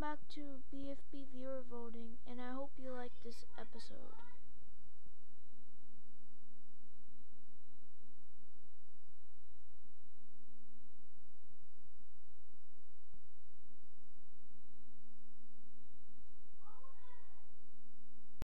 back to BFBV.